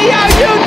Hey, yo, YouTube,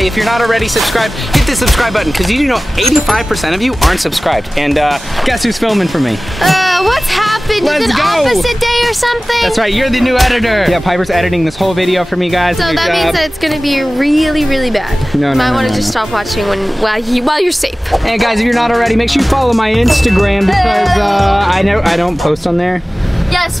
way, if you're not already subscribed, hit the subscribe button because you do know 85% of you aren't subscribed. And uh, guess who's filming for me? Uh, what's happened? Let's Is it go. opposite day or something? That's right, you're the new editor. Yeah, Piper's editing this whole video for me, guys. So Good that job. means that it's gonna be really, really bad. No, no, Might no, want to no, just stop watching when while you while you're safe. And guys, if you're not already, make sure you follow my Instagram because uh, I know I don't post on there. Yes,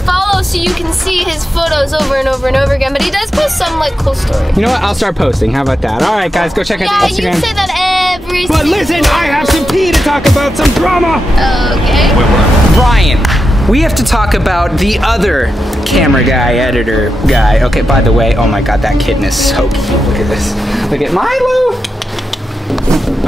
follow so you can see his photos over and over and over again. But he does post some like cool stories. You know what? I'll start posting. How about that? All right, guys, go check out Yeah, the you Instagram. say that every. but listen, I have some tea to talk about some drama. Okay. Brian, we have to talk about the other camera guy, editor guy. Okay, by the way, oh my god, that kitten is so cute. Look at this. Look at Milo.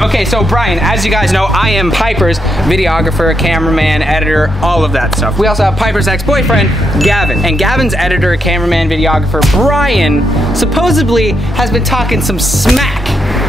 Okay, so Brian, as you guys know, I am Piper's videographer, cameraman, editor, all of that stuff. We also have Piper's ex-boyfriend, Gavin. And Gavin's editor, cameraman, videographer, Brian, supposedly has been talking some smack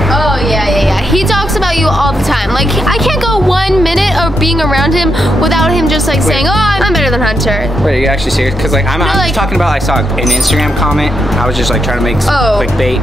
Oh yeah, yeah, yeah. He talks about you all the time. Like I can't go one minute of being around him without him just like saying, "Oh, I'm better than Hunter." Wait, are you actually serious? Because like I'm, I'm like- just talking about I saw an Instagram comment. I was just like trying to make some Oh. clickbait.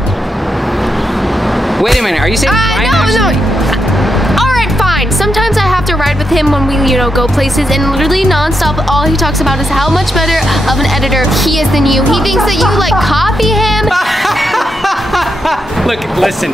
Wait a minute, are you saying Uh, no, actually- no. All right, fine. Sometimes I have to ride with him when we, you know, go places, and literally nonstop, all he talks about is how much better of an editor he is than you. He thinks that you like copy him. Look, listen.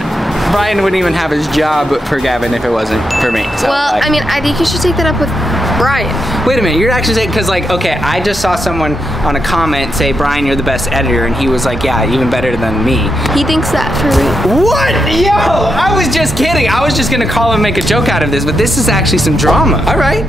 Brian wouldn't even have his job for Gavin if it wasn't for me. So, Well, like- I mean, I think you should take that up with Brian. wait a minute. You're actually saying because like, okay, I just saw someone on a comment say, "Brian, you're the best editor," and he was like, "Yeah, even better than me." He thinks that for me. What? Yo, I was just kidding. I was just gonna call him, and make a joke out of this, but this is actually some drama. All right,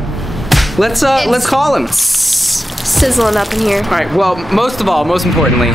let's uh, It's- let's call him. Sizzling up in here. All right. Well, most of all, most importantly,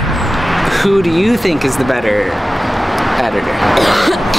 who do you think is the better editor?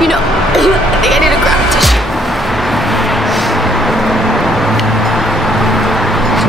You know, I think I need a grab a tissue.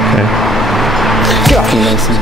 Okay. Get off me, Mason.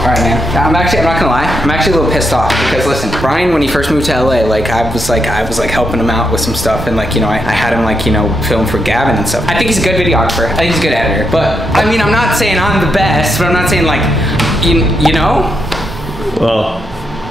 All right, man. I'm actually, I'm not gonna lie. I'm actually a little pissed off because listen, Brian, when he first moved to LA, like I was like, I was like helping him out with some stuff, and like you know, I, I had him like you know film for Gavin and stuff. I think he's a good videographer. I think he's a good editor. But I mean, I'm not saying I'm the best, but I'm not saying like, you, you know, Well,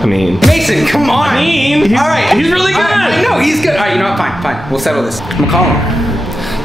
I mean, Mason, come on. I mean, he's- all right, he's really good. I know he's good. All right, you know what? Fine, fine. We'll settle this. I'm gonna call him.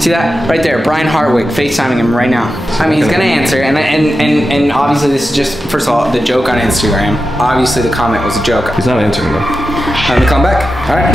See that right there, Brian Hartwig, FaceTiming him right now. I mean, he's gonna answer, and and and and obviously this is just first of all the joke on Instagram. Obviously the comment was a joke. he's not answering though. I'm gonna come back. All right.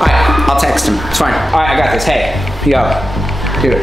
All right, I'll text him. It's fine. All right, I got this. Hey, yo, dude.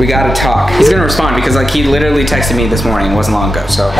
We gotta talk. He's gonna respond because like he literally texted me this morning. It wasn't long ago. So,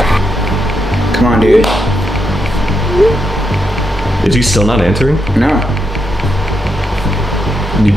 come on, dude. Is he still not answering? No. You,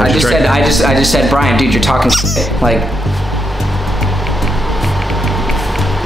I just said. I just. I just said, Brian, dude, you're talking shit. Like,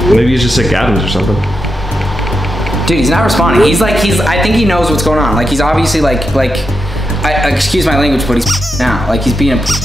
maybe he's just at Gavin's or something. dude, he's not responding. He's like, he's. I think he knows what's going on. Like, he's obviously like, like, I, excuse my language, but he's now. Like, he's being a.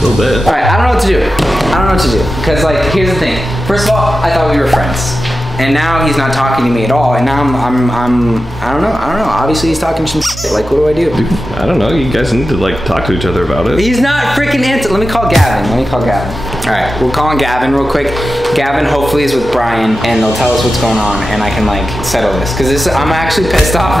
A little bit. All right, I don't know what to do. I don't know what to do because like here's the thing. First of all, I thought we were friends, and now he's not talking to me at all. And now I'm I'm I'm I don't know I don't know. Obviously he's talking some shit. Like what do I do? I don't know. You guys need to like talk to each other about it. He's not freaking answering. Let me call Gavin. Let me call Gavin. All right, we're calling Gavin real quick. Gavin hopefully is with Brian, and they'll tell us what's going on, and I can like settle this because this I'm actually pissed off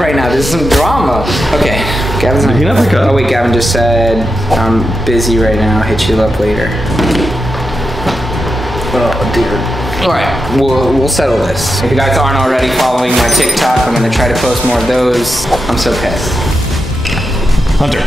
right now. This is some drama. Okay, Gavin's not. Did he not pick up? Oh wait, Gavin just said I'm busy right now. Hit you up later. Oh dear. All right, we'll we'll settle this. If you guys aren't already following my TikTok, I'm gonna try to post more of those. I'm so pissed. Hunter.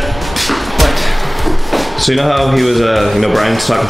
What? So you know how he was, uh, you know, Brian's talking.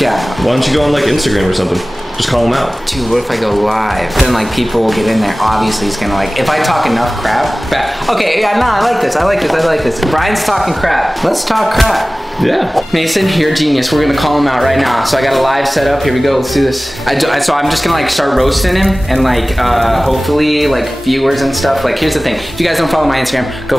Yeah. Why don't you go on like Instagram or something? Just call him out. Dude, what if I go live? Then like people will get in there. Obviously, he's gonna like. If I talk enough crap, bad. Okay, yeah, no, I like this. I like this. I like this. Brian's talking crap. Let's talk crap. Yeah. Mason, you're a genius. We're gonna call him out right now. So I got a live set up. Here we go. Let's do this. I, do- I- so I'm just gonna like start roasting him and like uh, hopefully like viewers and stuff. Like here's the thing. If you guys don't follow my Instagram, go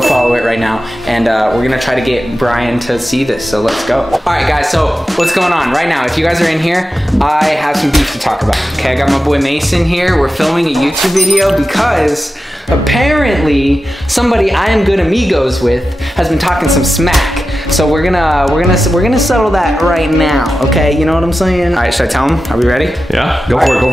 follow it right now. And uh, we're gonna try to get Brian to see this. So let's go. All right, guys. So what's going on right now? If you guys are in here, I have some beef to talk about. Okay, I got my boy Mason here. We're filming a YouTube video because apparently somebody I am good amigos with has been talking some smack. So we're gonna we're gonna we're gonna settle that right now. Okay, you know what I'm saying? All right, should I tell him? Are we ready? Yeah. Go for it. Go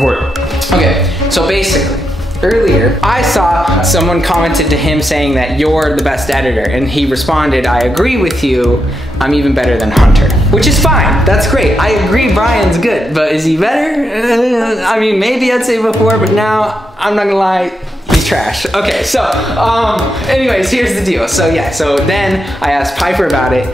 for it. Okay, so basically, earlier I saw someone commented to him saying that you're the best editor, and he responded, I agree with you, I'm even better than Hunter. Which is fine, that's great. I agree Brian's good, but is he better? Uh, I mean, maybe I'd say before, but now, I'm not gonna lie, he's trash. Okay, so, um, anyways, here's the deal. So yeah, so then I asked Piper about it,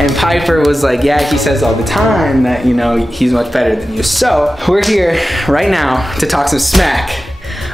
and Piper was like, yeah, he says all the time that, you know, he's much better than you. So, we're here right now to talk some smack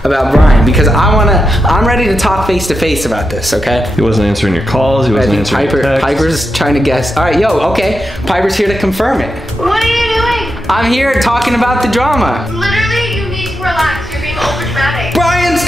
about Brian because I wanna, I'm ready to talk face to face about this, okay? He wasn't answering your calls. He wasn't answering Piper, your texts. Piper's trying to guess. All right, yo, okay. Piper's here to confirm it. What are you doing? I'm here talking about the drama. Literally,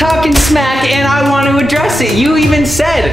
talking smack and I want to address it. You even said,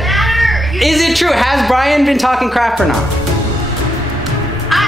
is it true? Has Brian been talking crap or not? I.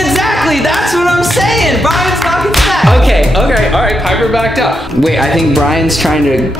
Exactly, that's what I'm saying. Brian's talking smack. Okay, okay, all right, Piper backed up. Wait, I think Brian's trying to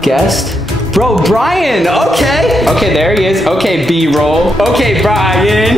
guess. Bro, Brian, okay. Okay, there he is. Okay, B-roll. Okay, Brian.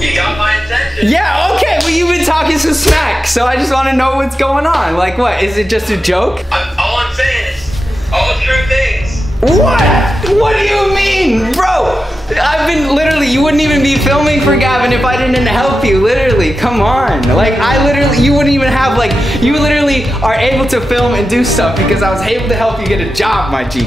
You got my attention. Yeah, okay, well, you've been talking some smack, so I just want to know what's going on. Like, what? Is it just a joke? I'm, all I'm saying is all true things. What? What do you mean? Bro, I've been literally, you wouldn't even be filming for Gavin if I didn't help you. Literally, come on. Like, I literally, you wouldn't even have, like, you literally are able to film and do stuff because I was able to help you get a job, my G.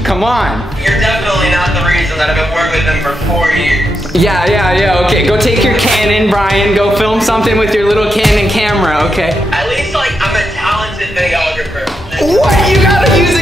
Come on. You're definitely not the reason that I've been working with them for four years. Yeah, yeah, yeah, okay. Go take your Canon, Brian. Go film something with your little Canon camera, okay? At least like I'm a talented videographer. What? You gotta use gimbal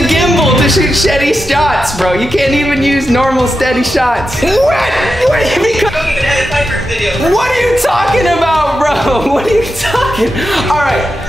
to shoot steady shots, bro. You can't even use normal steady shots. What? What? Because, I don't even edit Piper's videos. what are you talking about, bro? What are you talking? All right.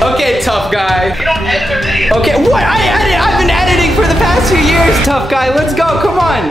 Okay, tough guy. You don't edit their videos. Okay, what? I edit. I've been editing for the past few years, tough guy. Let's go. Come on.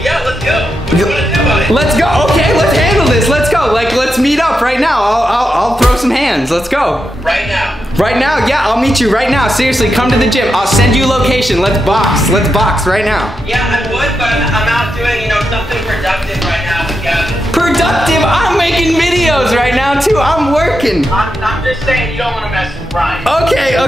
Yeah, let's go. What do you want to do about it? Let's go. Okay, let's handle this. Let's go. Like, let's meet up right now. I'll, I'll, I'll throw some hands. Let's go. Right now. Right now, yeah, I'll meet you right now. Seriously, come to the gym. I'll send you location. Let's box. Let's box right now. Yeah, I would, but I'm, I'm out doing you know something productive right now with Gavin. Productive. I'm making videos right now too. I'm working. I'm, I'm just saying you don't want to mess with Brian. Okay,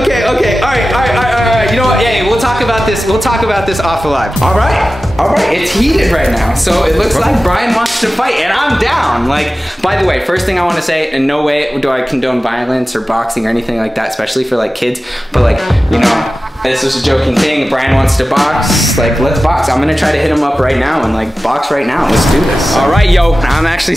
okay, okay. All right, all right, all right, all right. You know what? Yeah, we'll talk about this. We'll talk about this off the live. All right, all right. It's heated right now, so it looks like Brian wants to fight, and I'm down. Like, by the way, first thing I want to say, in no way do I condone violence or boxing or anything like that, especially for like kids. But like, you know, this was a joking thing. Brian wants to box. Like, let's box. I'm gonna try to hit him up right now and like box right now. Let's do this. All right, yo. I'm actually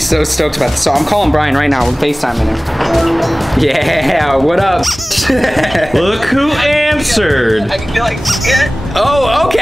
so stoked about this. So I'm calling Brian right now. We're FaceTiming him. Yeah, what up? Look who answered. I can feel like. Oh, okay, okay,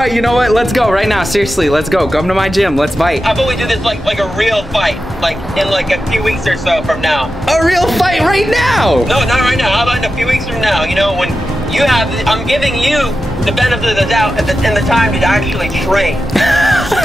all right, all right. You know what? Let's go right now. Seriously, let's go. Come to my gym. Let's fight. How about we do this like like a real fight, like in like a few weeks or so from now? A real fight right now. No, not right now. How about in a few weeks from now? You know, when you have, I'm giving you the benefit of the doubt at the, in the time to actually train.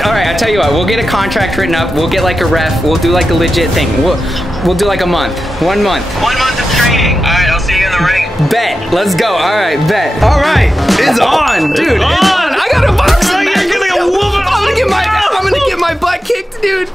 All right, I tell you what. We'll get a contract written up. We'll get like a ref. We'll do like a legit thing. We'll we'll do like a month. One month. One month of training. All right, I'll see you in the ring. Bet. Let's go. All right, bet. All right, it's on, dude. It's on. I got a box. You're gonna get whooped. I'm gonna get my I'm gonna get my butt kicked, dude.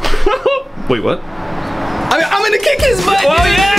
Wait, what? I'm, I'm gonna kick his butt. Oh dude. yeah!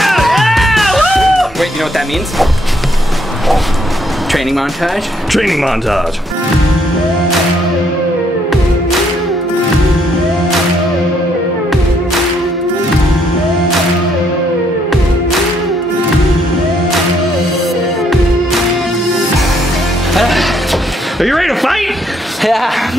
yeah! Wait, you know what that means? Training montage. Training montage. Yeah.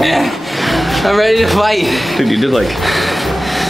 Yeah. I'm ready to fight. Dude, you did like,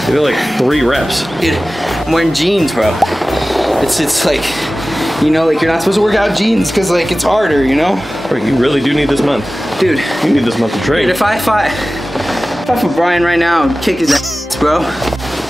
you did like three reps. Dude, I'm wearing jeans, bro. It's it's like, you know, like you're not supposed to work out jeans because like it's harder, you know? You really do need this month. Dude, You need this month to dude, train. if I fight, off of Brian right now and kick his ass, bro.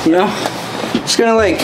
You know? Just gonna like,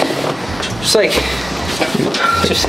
just like, just,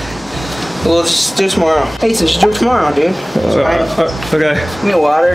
We'll just do tomorrow. Hey, so just do tomorrow, dude. Uh, uh, okay. Give me water.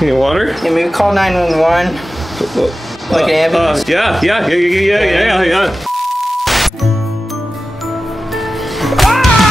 You need water? Yeah, maybe call 911. Uh, like an uh, ambulance? Uh, yeah, yeah, yeah, yeah, yeah, yeah, yeah. yeah. Ah!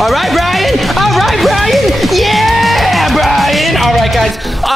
All right, Brian.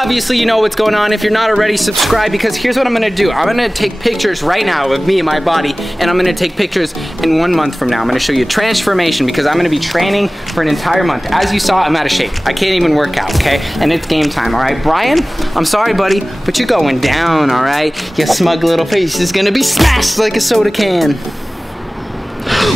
Obviously, you know what's going on. If you're not already, subscribe because here's what I'm gonna do. I'm gonna take pictures right now of me and my body, and I'm gonna take pictures in one month from now. I'm gonna show you transformation because I'm gonna be training for an entire month. As you saw, I'm out of shape. I can't even work out, okay? And it's game time, all right? Brian, I'm sorry, buddy, but you're going down, all right? Your smug little face is gonna be smashed like a soda can.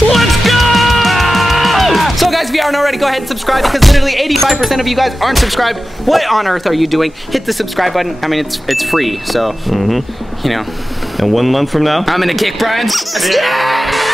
Let's go! So guys, if you aren't already, go ahead and subscribe because literally 85% of you guys aren't subscribed. What on earth are you doing? Hit the subscribe button. I mean, it's it's free, so, mm-hmm. you know. And one month from now? I'm gonna kick Brian's. Yeah!